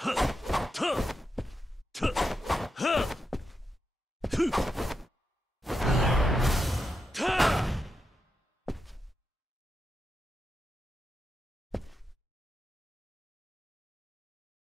Huh!